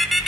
you